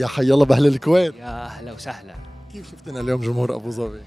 يا حي الله بأهل الكويت. يا أهلا وسهلا. كيف شفتنا اليوم جمهور أبو ظبي؟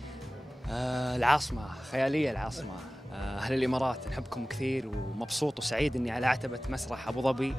آه العاصمة خيالية العاصمة. آه أهل الإمارات نحبكم كثير ومبسوط وسعيد إني على عتبة مسرح أبو ظبي.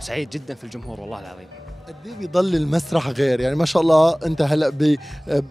سعيد جدا في الجمهور والله العظيم. قد إيه بيضل المسرح غير؟ يعني ما شاء الله أنت هلا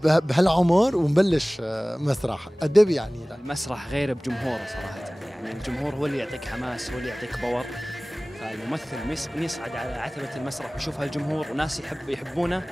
بهالعمر ومبلش آه، مسرح. قد إيه بيعني لك؟ المسرح غير بجمهوره صراحة. يعني الجمهور هو اللي يعطيك حماس هو اللي يعطيك باور. فالممثل من يصعد على عتبة المسرح ويشوف هالجمهور وناس يحب يحبونه.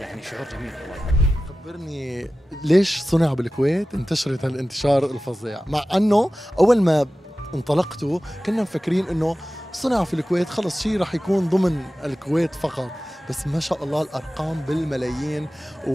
يعني شعور جميل والله. خبرني ليش صنع بالكويت انتشرت هالانتشار الفظيع؟ مع أنه أول ما انطلقتوا كنا مفكرين إنه صنع في الكويت خلص شيء رح يكون ضمن الكويت فقط. بس ما شاء الله الأرقام بالملايين و...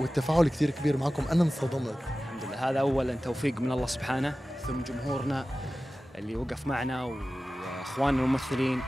والتفاعل كثير كبير معكم. أنا انصدمت. الحمد لله. هذا اولا توفيق من الله سبحانه ثم جمهورنا اللي وقف معنا واخواننا الممثلين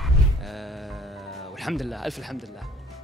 آه والحمد لله ألف الحمد لله.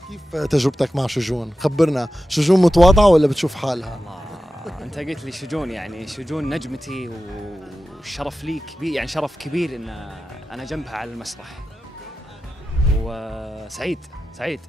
كيف تجربتك مع شجون؟ خبرنا شجون متواضعه ولا بتشوف حالها؟ الله أنت قلت لي شجون يعني شجون نجمتي والشرف لي كبير يعني شرف كبير إن أنا جنبها على المسرح. وسعيد سعيد.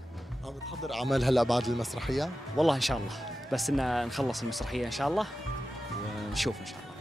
عم بتحضر أعمال هلأ بعد المسرحية؟ والله إن شاء الله بس إن نخلص المسرحية إن شاء الله ونشوف إن شاء الله.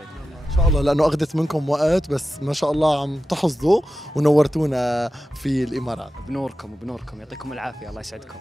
إن شاء الله لأنه أخذت منكم وقت بس ما شاء الله عم تحصدوا ونورتونا في الإمارات. بنوركم وبنوركم يعطيكم العافية الله يسعدكم.